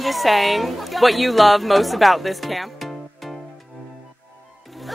Just saying what you love most about this camp?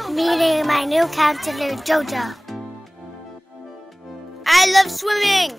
Meeting my new counselor, Jojo. I love swimming.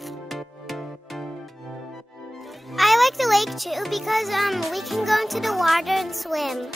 I like the lake too because um we can go into the water and swim.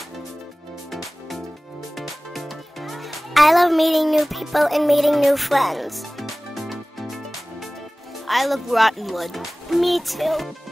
I love meeting new people and meeting new friends. I love Grotonwood. Me too.